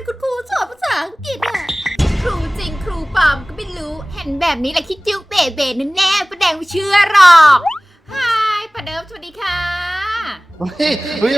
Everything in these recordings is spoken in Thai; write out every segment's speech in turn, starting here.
เป็นคุณครูสอนภาษาอังกฤษอะครูจริงครูปลอมก็ไม่รู้เห็นแบบนี้แหละคิดจิ้วเบ๋เบ๋แน่ๆประแดงไม่เชื่อหรอกฮายประเดิมสวัสดีค่ะ เฮ้ยเฮ้ย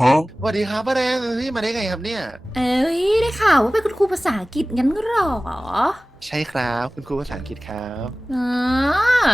Huh? สวัสดีครับป้าแดงพี่มาได้ไงครับเนี่ย เอ้ยได้ข่าวว่าเป็นคุณครูภาษาอังกฤษงั้นหรอใช่ครับคุณครูภาษาอังกฤษครับอ่า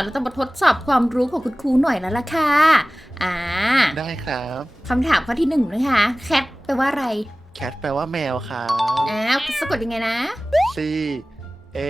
เราต้องมาทดสอบความรู้ของคุณครูหน่อยแล้วล่ะค่ะ อ่าได้ครับคำถามข้อที่หนึ่งนะคะ แคทแปลว่าอะไร แคทแปลว่าแมวครับ อ้าวสะกดยังไงนะ C A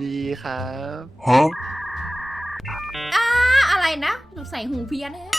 D ครับ Huh? อ่าอะไรนะหนูใส่หูเพี้ยนนะ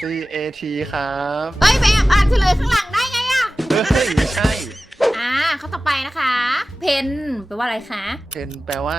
C A T ครับเอ้ยไปอ่านเฉลยข้างหลังได้ไงอะเฮ้ยไม่ใช่อ่าเขาต่อไปนะคะ เพนแปลว่าอะไรคะ เพนแปลว่า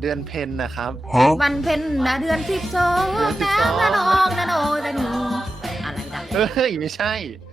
เดือนเพนนะครับ Huh? วันเพนนะเดือนสิบสองเดือนสิบสองน้ำละนองนะโนนะนีอะไรดังเฮ้ยไม่ใช่ค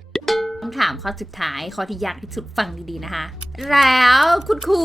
ำถามข้อสุดท้ายข้อที่ยากที่สุดฟังดีๆนะคะ แล้วคุณครู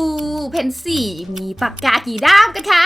เพนสี่มีปากกากี่ด้ามกันคะ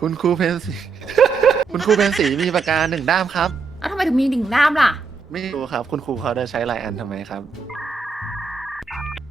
คุณครูเพนสี คุณครูเพนสีมีปากกาหนึ่งด้ามครับแล้วทำไมถึงมีหนึ่งด้ามล่ะ ไม่รู้ครับ คุณครูเขาได้ใช้หลายอันทำไมครับ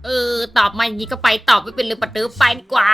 เออ ตอบมาอย่างนี้ก็ไปตอบไม่เป็นเลยปัดเดิมไปดีกว่า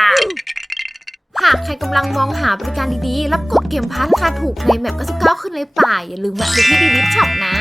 หากใครกำลังมองหาบริการดีๆ รับกดเกมพาร์ทราคาถูกในแมป99ขึ้นในป่าอย่าลืมแวะไปที่ดีลิทช็อปนะ